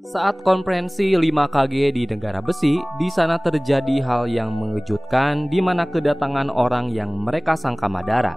Saat konferensi 5KG di negara besi, di sana terjadi hal yang mengejutkan di mana kedatangan orang yang mereka sangka Madara.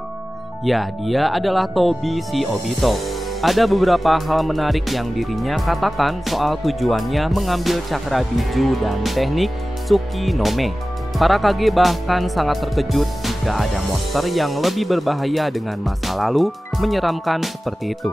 Ya, dia adalah Tobi si Obito. Ada beberapa hal menarik yang dirinya katakan soal tujuannya mengambil cakra biju dan teknik Tsuki no Me. Para Kage bahkan sangat terkejut jika ada monster yang lebih berbahaya dengan masa lalu menyeramkan seperti itu.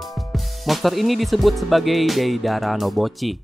Monster ini disebut sebagai Deidara Nobochi.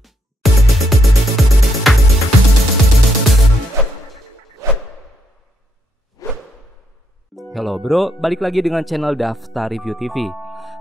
Halo bro, balik lagi dengan channel Daftar Review TV.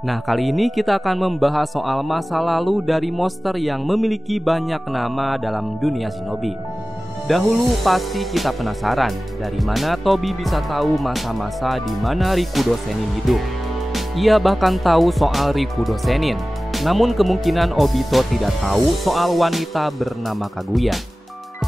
Nah, kali ini kita akan membahas soal masa lalu dari monster yang memiliki banyak nama dalam dunia shinobi. Dahulu pasti kita penasaran dari mana Tobi bisa tahu masa-masa di mana Rikudo Senin hidup. Ia bahkan tahu soal Rikudo Senin, namun kemungkinan Obito tidak tahu soal wanita bernama Kaguya.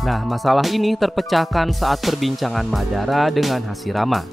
Nah, masalah ini terpecahkan saat perbincangan Madara dengan Hashirama,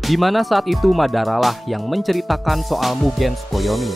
di mana saat itu Madara lah yang menceritakan soal Mugen Tsukuyomi,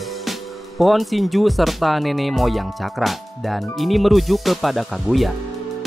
pohon Shinju serta nenek moyang cakra, dan ini merujuk kepada Kaguya.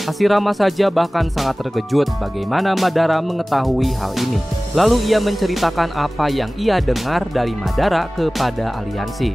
Hashirama saja bahkan sangat terkejut bagaimana Madara mengetahui hal ini. Lalu ia menceritakan apa yang ia dengar dari Madara kepada aliansi.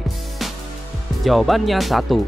Jawabannya satu,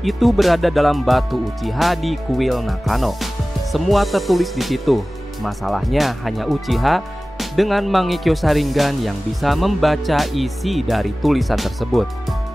itu berada dalam batu Uchiha di kuil Nakano. Semua tertulis di situ. Masalahnya hanya Uchiha dengan Mangekyo Sharingan yang bisa membaca isi dari tulisan tersebut.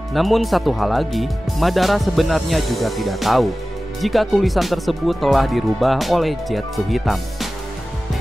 Namun satu hal lagi, Madara sebenarnya juga tidak tahu jika tulisan tersebut telah dirubah oleh Jetsu Hitam.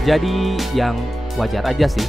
Jadi yang wajar aja sih,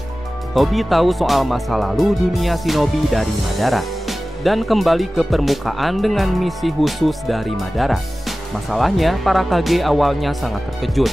Tobi tahu soal masa lalu dunia shinobi dari Madara dan kembali ke permukaan dengan misi khusus dari Madara. Masalahnya, para Kage awalnya sangat terkejut.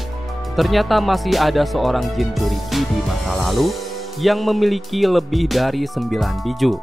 Ternyata masih ada seorang jin Jinchuriki di masa lalu yang memiliki lebih dari 9 biju.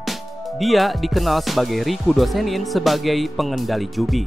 Dia dikenal sebagai Rikudo Senin sebagai pengendali Jubi.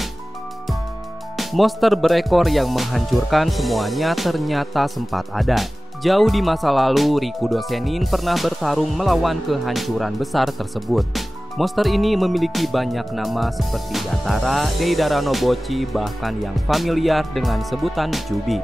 Monster berekor yang menghancurkan semuanya ternyata sempat ada. Jauh di masa lalu, Rikudo Senin pernah bertarung melawan kehancuran besar tersebut. Monster ini memiliki banyak nama seperti Datara, Deidara Nobochi, bahkan yang familiar dengan sebutan Jubi.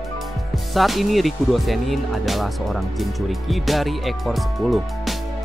Saat ini Rikudo Senin adalah seorang jin curiki dari ekor 10.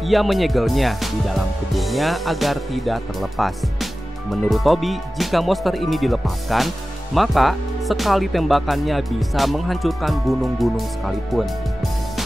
Ia menyegelnya di dalam tubuhnya agar tidak terlepas. Menurut Tobi, jika monster ini dilepaskan, maka sekali tembakannya bisa menghancurkan gunung-gunung sekalipun.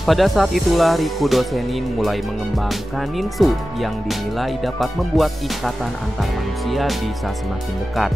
Pada saat itulah Rikudo Senin mulai mengembangkan ninsu yang dinilai dapat membuat ikatan antar manusia bisa semakin dekat.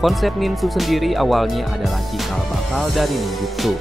Konsep ninsu sendiri awalnya adalah cikal bakal dari ninjutsu.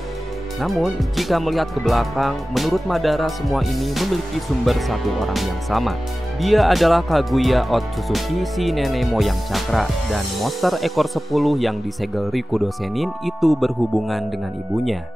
Namun, jika melihat ke belakang, menurut Madara semua ini memiliki sumber satu orang yang sama, dia adalah Kaguya Otsutsuki si nenek moyang cakra dan monster ekor 10 yang disegel Rikudo Senin itu berhubungan dengan ibunya.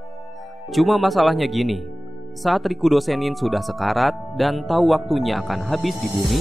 Cuma masalahnya gini, saat Rikudo Senin sudah sekarat dan tahu waktunya akan habis di bumi,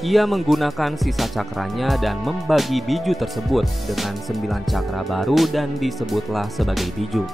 ia menggunakan sisa cakranya dan membagi biju tersebut dengan sembilan cakra baru dan disebutlah sebagai biju.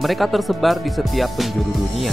Mereka tersebar di setiap penjuru dunia,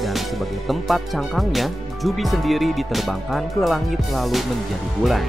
dan sebagai tempat cangkangnya Jubi sendiri diterbangkan ke langit lalu menjadi bulan.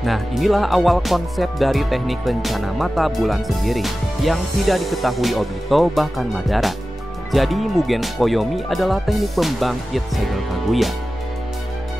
Nah, inilah awal konsep dari teknik rencana mata bulan sendiri yang tidak diketahui Obito bahkan Madara. Jadi Mugen Koyomi adalah teknik pembangkit segel Kaguya.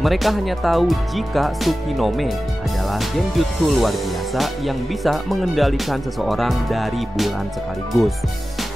Mereka hanya tahu jika Tsukinome adalah genjutsu luar biasa yang bisa mengendalikan seseorang dari bulan sekaligus.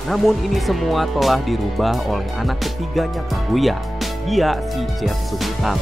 Namun ini semua telah dirubah oleh anak ketiganya Kaguya, dia si Jetsu Hitam.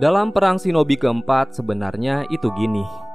Dalam perang Shinobi keempat sebenarnya itu gini.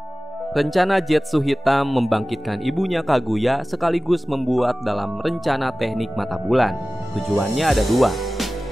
Rencana Jetsu Hitam membangkitkan ibunya Kaguya sekaligus membuat dalam rencana teknik mata bulan. Tujuannya ada dua.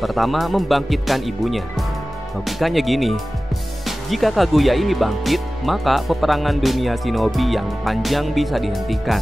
Pertama, membangkitkan ibunya. Logikanya gini, jika Kaguya ini bangkit, maka peperangan dunia shinobi yang panjang bisa dihentikan.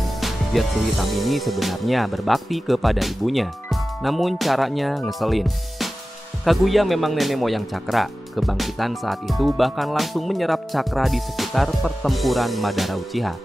Jetsu Hitam ini sebenarnya berbakti kepada ibunya, namun caranya ngeselin. Kaguya memang nenek moyang cakra. Kebangkitan saat itu bahkan langsung menyerap cakra di sekitar pertempuran Madara Uchiha.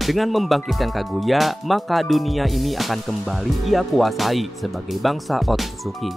Dengan membangkitkan Kaguya, maka dunia ini akan kembali ia kuasai sebagai bangsa Otsutsuki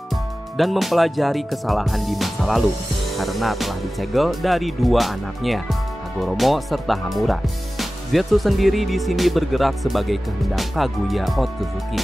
dan mempelajari kesalahan di masa lalu karena telah disegel dari dua anaknya, Hagoromo serta Hamura. Zetsu sendiri di sini bergerak sebagai kehendak Kaguya Otsutsuki.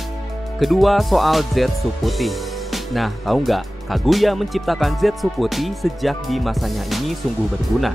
Kedua, soal Zetsu putih. Nah, tahu nggak? Kaguya menciptakan Zetsu putih sejak di masanya ini sungguh berguna.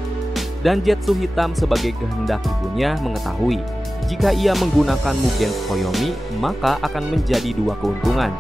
Dan Zetsu hitam sebagai kehendak ibunya mengetahui jika ia menggunakan Mugen Koyomi, maka akan menjadi dua keuntungan.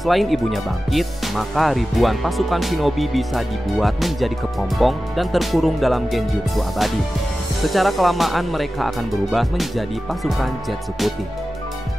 Selain ibunya bangkit, maka ribuan pasukan shinobi bisa dibuat menjadi kepompong dan terkurung dalam genjutsu abadi. Secara kelamaan mereka akan berubah menjadi pasukan Jetsu putih.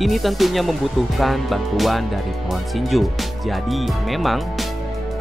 Ini tentunya membutuhkan bantuan dari pohon Shinju. Jadi memang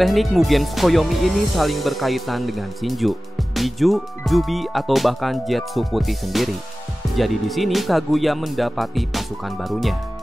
teknik Mugen Koyomi ini saling berkaitan dengan Shinju, Biju, Jubi atau bahkan Jetsu putih sendiri. Jadi di sini Kaguya mendapati pasukan barunya.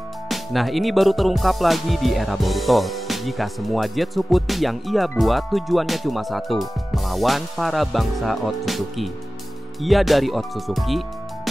Nah ini baru terungkap lagi di era Boruto Jika semua Jetsu putih yang ia buat tujuannya cuma satu Melawan para bangsa Otsutsuki Ia dari Otsutsuki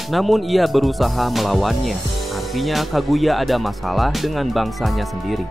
Namun ia berusaha melawannya Artinya Kaguya ada masalah dengan bangsanya sendiri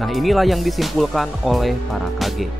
Nah inilah yang disimpulkan oleh para Kage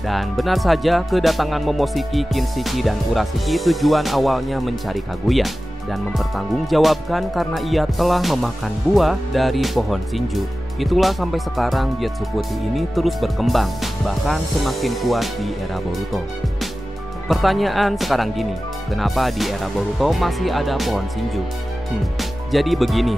dan benar saja kedatangan Momoshiki, Kinshiki, dan Urashiki tujuan awalnya mencari Kaguya dan mempertanggungjawabkan karena ia telah memakan buah dari pohon Shinju. Itulah sampai sekarang Jetsu Putih ini terus berkembang, bahkan semakin kuat di era Boruto. Pertanyaan sekarang gini, kenapa di era Boruto masih ada pohon Shinju? Hmm, jadi begini,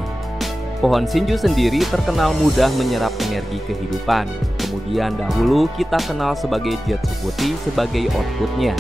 pohon Shinju sendiri terkenal mudah menyerap energi kehidupan, kemudian dahulu kita kenal sebagai Jetsu Putih sebagai outputnya.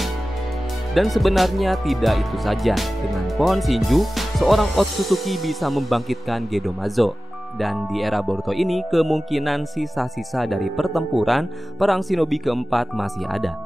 Dan sebenarnya tidak itu saja, dengan pohon Shinju, seorang Otsutsuki bisa membangkitkan Gedomazo. Dan di era Boruto ini kemungkinan sisa-sisa dari pertempuran perang shinobi keempat masih ada.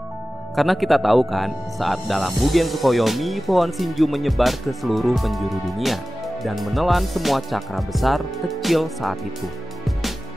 Karena kita tahu kan, saat dalam Mugen Tsukuyomi, pohon Shinju menyebar ke seluruh penjuru dunia dan menelan semua cakra besar kecil saat itu.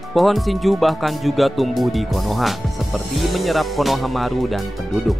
Pohon Shinju bahkan juga tumbuh di Konoha, seperti menyerap Konoha Maru dan penduduk.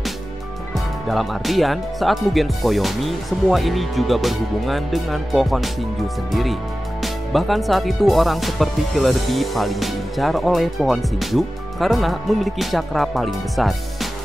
Dalam artian, saat Mugen Tsukuyomi, semua ini juga berhubungan dengan pohon Shinju sendiri. Bahkan saat itu orang seperti Killer Bee paling diincar oleh pohon Shinju karena memiliki cakra paling besar.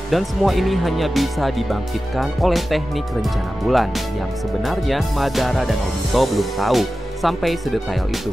Dan semua ini hanya bisa dibangkitkan oleh teknik rencana bulan yang sebenarnya Madara dan Obito belum tahu sampai sedetail itu.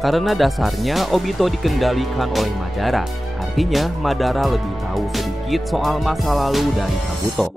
Karena dasarnya Obito dikendalikan oleh Madara, artinya Madara lebih tahu sedikit soal masa lalu dari Kabuto.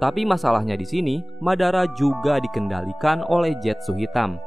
Tapi masalahnya di sini, Madara juga dikendalikan oleh Jetsu hitam.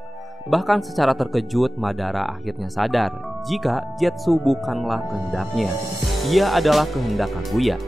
Bahkan secara terkejut, Madara akhirnya sadar jika Jetsu bukanlah kehendaknya. Ia adalah kehendak Kaguya.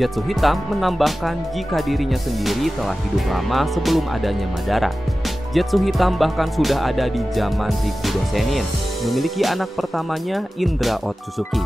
Jetsu hitam menambahkan jika dirinya sendiri telah hidup lama sebelum adanya Madara Jetsu hitam bahkan sudah ada di zaman Rikudo Senin, memiliki anak pertamanya Indra Otsutsuki.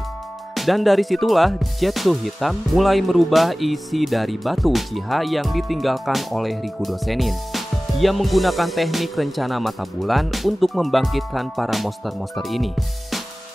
Dan dari situlah Jetsu hitam mulai merubah isi dari batu Uchiha yang ditinggalkan oleh Rikudo Senin. Ia menggunakan teknik rencana mata bulan untuk membangkitkan para monster-monster ini.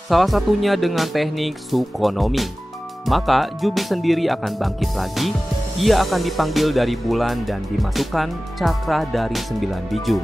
Salah satunya dengan teknik Sukonomi. Maka Jubi sendiri akan bangkit lagi ia akan dipanggil dari bulan dan dimasukkan cakra dari sembilan biju.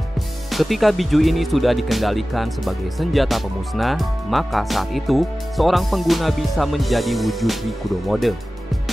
Ketika biju ini sudah dikendalikan sebagai senjata pemusnah, maka saat itu seorang pengguna bisa menjadi wujud Rikudo mode.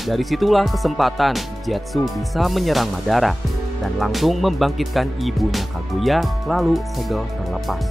Dari situlah kesempatan Jetsu bisa menyerang Madara dan langsung membangkitkan ibunya Kaguya lalu segel terlepas.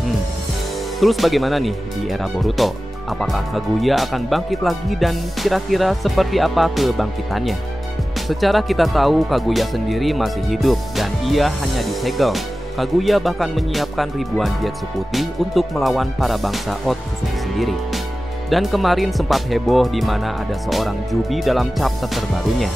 Hmm. Terus bagaimana nih di era Boruto? Apakah Kaguya akan bangkit lagi dan kira-kira seperti apa kebangkitannya? Secara kita tahu Kaguya sendiri masih hidup dan ia hanya disegel. Kaguya bahkan menyiapkan ribuan Jetsu putih untuk melawan para bangsa Otsutsuki sendiri. Dan kemarin sempat heboh di mana ada seorang Jubi dalam chapter terbarunya.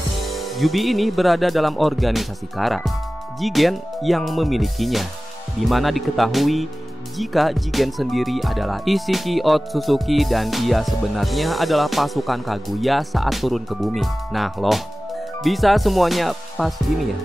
Jubi ini berada dalam organisasi Kara, Jigen yang memilikinya, di mana diketahui jika Jigen sendiri adalah Isiki Otsutsuki dan ia sebenarnya adalah pasukan Kaguya saat turun ke bumi. Nah loh, bisa semuanya pas gini ya.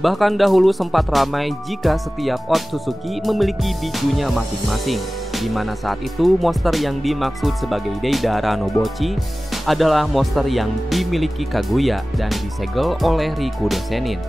Bahkan dahulu sempat ramai jika setiap Otsutsuki memiliki bijunya masing-masing, di mana saat itu monster yang dimaksud sebagai Deidara Nobochi adalah monster yang dimiliki Kaguya dan disegel oleh Rikudo Senin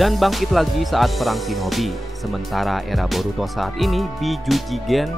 dan bangkit lagi saat perang Shinobi. Sementara era Boruto saat ini Biju Jigen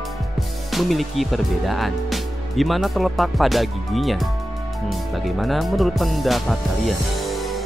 memiliki perbedaan, di mana terletak pada giginya. Hmm, bagaimana menurut pendapat kalian?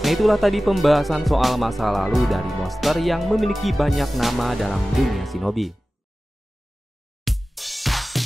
Nah itulah tadi pembahasan soal masa lalu dari monster yang memiliki banyak nama dalam dunia shinobi.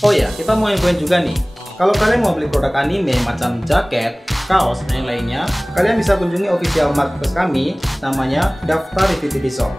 Oh ya, kita mau infoin juga nih. Kalau kalian mau beli produk anime macam jaket, kaos, dan lainnya, kalian bisa kunjungi official marketplace kami, namanya Daftar Review Shop.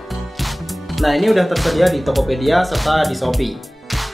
Nah ini udah tersedia di Tokopedia serta di Shopee.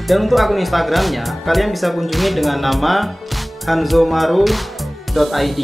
Dan untuk akun Instagramnya, kalian bisa kunjungi dengan nama hanzomaru.id.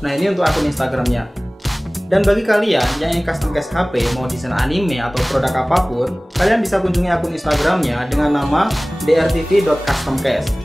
Nah ini untuk akun Instagramnya. Dan bagi kalian yang ingin custom case HP, mau desain anime atau produk apa pun, kalian bisa kunjungi akun Instagramnya dengan nama drtv.customcase.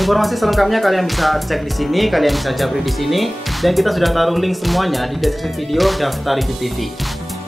Informasi selengkapnya kalian bisa cek di sini, kalian bisa japri di sini, dan kita sudah taruh link semuanya di deskripsi video daftar review TV.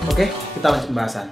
Oke, kita lanjut pembahasan.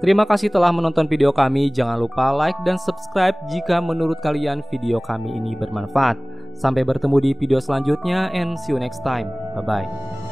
Terima kasih telah menonton video kami. Jangan lupa like dan subscribe jika menurut kalian video kami ini bermanfaat. Sampai bertemu di video selanjutnya and see you next time. Bye bye.